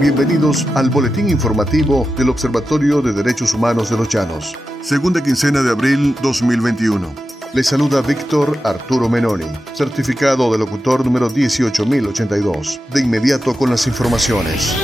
Bienvenidos al boletín informativo del Observatorio de Derechos Humanos de los Llanos. Segunda quincena de abril 2021. Le saluda Víctor Arturo Menoni, certificado de locutor número 18082. De inmediato con las informaciones.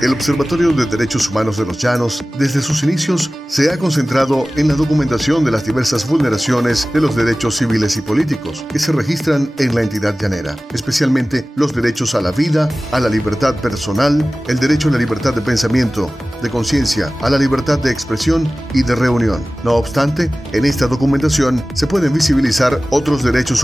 El Observatorio de Derechos Humanos de los Llanos, desde sus inicios, se ha concentrado en la documentación de las diversas vulneraciones de los derechos civiles y políticos que se registran en la entidad llanera, especialmente los derechos a la vida, a la libertad personal, el derecho a la libertad de pensamiento, de conciencia, a la libertad de expresión y de reunión. No obstante, en esta documentación se pueden visibilizar otros derechos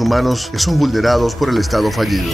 humanos que son vulnerados por el Estado fallido.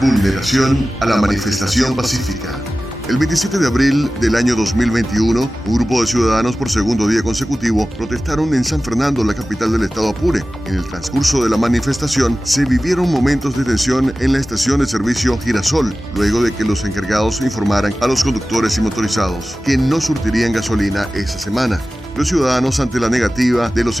Vulneración a la manifestación pacífica. El 27 de abril del año 2021, un grupo de ciudadanos por segundo día consecutivo protestaron en San Fernando, la capital del estado Apure. En el transcurso de la manifestación se vivieron momentos de tensión en la estación de servicio Girasol, luego de que los encargados informaran a los conductores y motorizados que no surtirían gasolina esa semana. Los ciudadanos, ante la negativa de los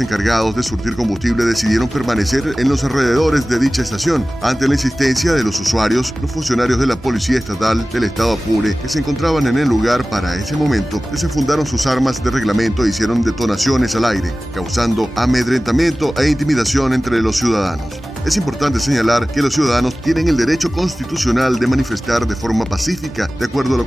encargados de surtir combustible, decidieron permanecer en los alrededores de dicha estación. Ante la insistencia de los usuarios, los funcionarios de la Policía Estatal del Estado Apure, que se encontraban en el lugar para ese momento, desenfundaron sus armas de reglamento e hicieron detonaciones al aire, causando amedrentamiento e intimidación entre los ciudadanos. Es importante señalar que los ciudadanos tienen el derecho constitucional de manifestar de forma pacífica, de acuerdo a lo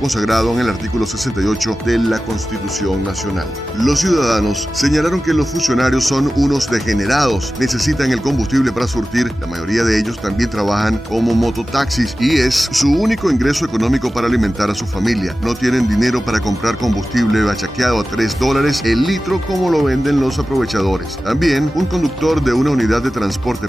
consagrado en el artículo 68 de la Constitución Nacional. Los ciudadanos señalaron que los funcionarios son unos degenerados, necesitan el combustible para surtir, la mayoría de ellos también trabajan como mototaxis y es su único ingreso económico para alimentar a su familia. No tienen dinero para comprar combustible bachaqueado a 3 dólares el litro como lo venden los aprovechadores. También, un conductor de una unidad de transporte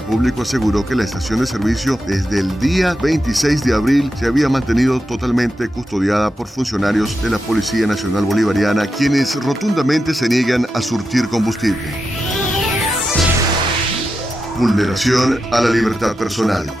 público aseguró aseguró que la estación de servicio desde el día 26 de abril se había mantenido totalmente custodiada por funcionarios de la Policía Nacional Bolivariana, quienes rotundamente se niegan a surtir combustible. Vulneración a la libertad personal.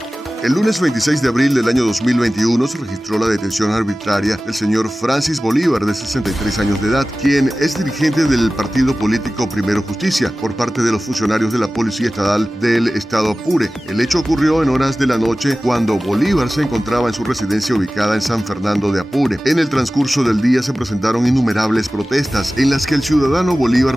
El lunes 26 de abril del año 2021 se registró la detención arbitraria del señor Francis Bolívar, de 63 años de edad, quien es dirigente del partido político Primero Justicia, por parte de los funcionarios de la Policía Estatal del Estado Apure. El hecho ocurrió en horas de la noche cuando Bolívar se encontraba en su residencia ubicada en San Fernando de Apure. En el transcurso del día se presentaron innumerables protestas en las que el ciudadano Bolívar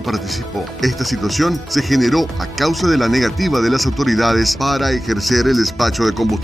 participó. Esta situación se generó a causa de la negativa de las autoridades para ejercer el despacho de combustible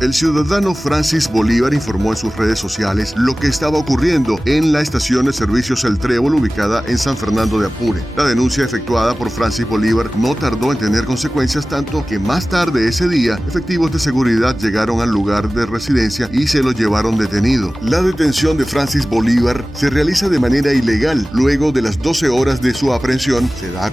el ciudadano Francis Bolívar informó en sus redes sociales lo que estaba ocurriendo en la estación de servicios El Trébol ubicada en San Fernando de Apure. La denuncia efectuada por Francis Bolívar no tardó en tener consecuencias tanto que más tarde ese día efectivos de seguridad llegaron al lugar de residencia y se lo llevaron detenido. La detención de Francis Bolívar se realiza de manera ilegal. Luego de las 12 horas de su aprehensión se da a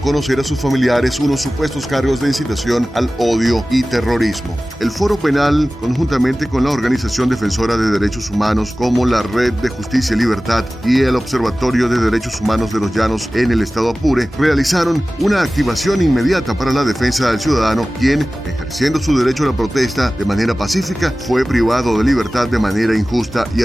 conocer a sus familiares unos supuestos cargos de incitación al odio y terrorismo. El foro penal conjuntamente con la Organización Defensora de Derechos Humanos como la Red de Justicia y Libertad y el Observatorio de Derechos Humanos de los Llanos en el Estado Apure, realizaron una activación inmediata para la defensa del ciudadano, quien, ejerciendo su derecho a la protesta de manera pacífica, fue privado de libertad de manera injusta y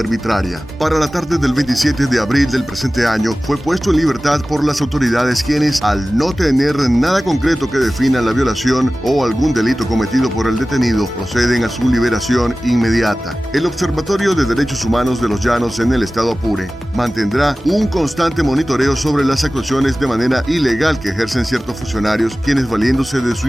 arbitraria. Para la tarde del 27 de abril del presente año, fue puesto en libertad por las autoridades quienes, al no tener nada concreto que defina la violación o algún delito cometido por el detenido, proceden a su liberación inmediata. El Observatorio de Derechos Humanos de los Llanos en el estado Apure mantendrá un constante monitoreo sobre las actuaciones de manera ilegal que ejercen ciertos funcionarios quienes valiéndose de su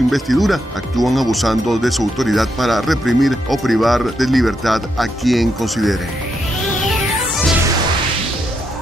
investidura actúan abusando de su autoridad para reprimir o privar de libertad a quien consideren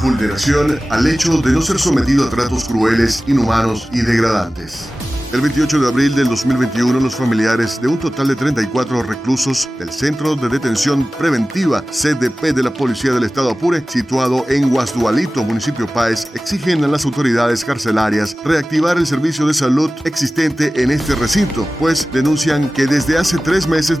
vulneración al hecho de no ser sometido a tratos crueles, inhumanos y degradantes. El 28 de abril del 2021, los familiares de un total de 34 reclusos del Centro de Detención Preventiva CDP de la Policía del Estado Apure, situado en Guasdualito, municipio Páez, exigen a las autoridades carcelarias reactivar el servicio de salud existente en este recinto, pues denuncian que desde hace tres meses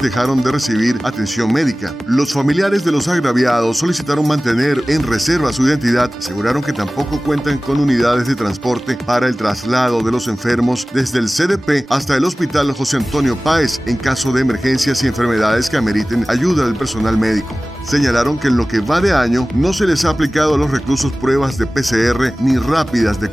dejaron de recibir atención médica. Los familiares de los agraviados solicitaron mantener en reserva su identidad, aseguraron que tampoco cuentan con unidades de transporte para el traslado de los enfermos desde el CDP hasta el Hospital José Antonio Páez en caso de emergencias y enfermedades que ameriten ayuda del personal médico. Señalaron que en lo que va de año no se les ha aplicado a los reclusos pruebas de PCR ni rápidas de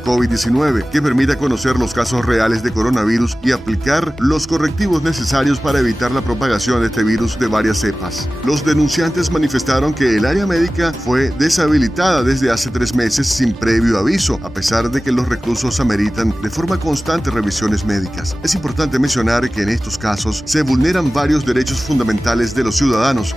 COVID-19 que permita conocer los casos reales de coronavirus y aplicar los correctivos necesarios para evitar la propagación de este virus de varias cepas. Los denunciantes manifestaron que el área médica fue deshabilitada desde hace tres meses sin previo aviso, a pesar de que los reclusos ameritan de forma constante revisiones médicas. Es importante mencionar que en estos casos se vulneran varios derechos fundamentales de los ciudadanos,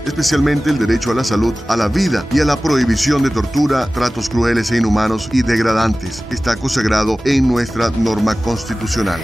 especialmente el derecho a la salud, a la vida y a la prohibición de tortura, tratos crueles e inhumanos y degradantes. Está consagrado en nuestra norma constitucional.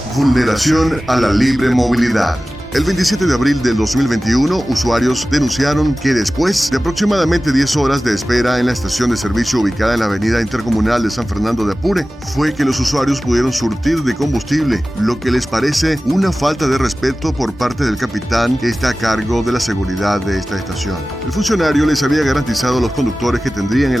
Vulneración a la libre movilidad. El 27 de abril del 2021, usuarios denunciaron que después de aproximadamente 10 horas de espera en la estación de servicio ubicada en la avenida intercomunal de San Fernando de Apure, fue que los usuarios pudieron surtir de combustible, lo que les parece una falta de respeto por parte del capitán que está a cargo de la seguridad de esta estación. El funcionario les había garantizado a los conductores que tendrían el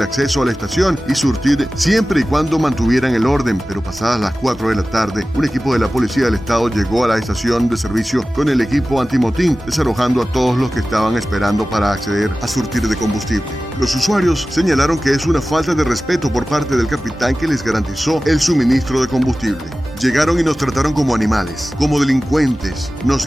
acceso a la estación y surtir siempre y cuando mantuvieran el orden, pero pasadas las 4 de la tarde, un equipo de la Policía del Estado llegó a la estación de servicio con equipo antimotín, desalojando a todos los que estaban esperando para acceder a surtir de combustible. Los usuarios señalaron que es una falta de respeto por parte del capitán que les garantizó el suministro de combustible. Llegaron y nos trataron como animales, como delincuentes, nos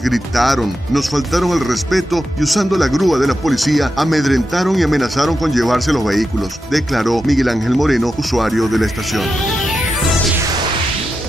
gritaron, nos faltaron el respeto y usando la grúa de la policía amedrentaron y amenazaron con llevarse los vehículos, declaró Miguel Ángel Moreno, usuario de la estación.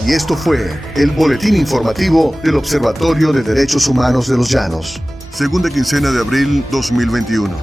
Y esto fue el boletín informativo del Observatorio de Derechos Humanos de los Llanos. Segunda quincena de abril 2021.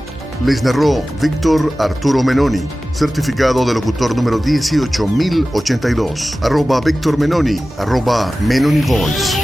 Les narró Víctor Arturo Menoni, certificado de locutor número 18082, arroba Víctor Menoni, arroba Menoni Voice.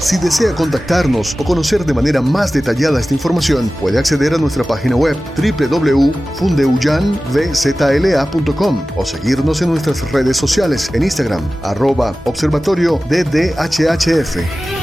Si desea contactarnos o conocer de manera más detallada esta información, puede acceder a nuestra página web www.fundeuyanvzla.com o seguirnos en nuestras redes sociales en Instagram, arroba observatorio DDHHF.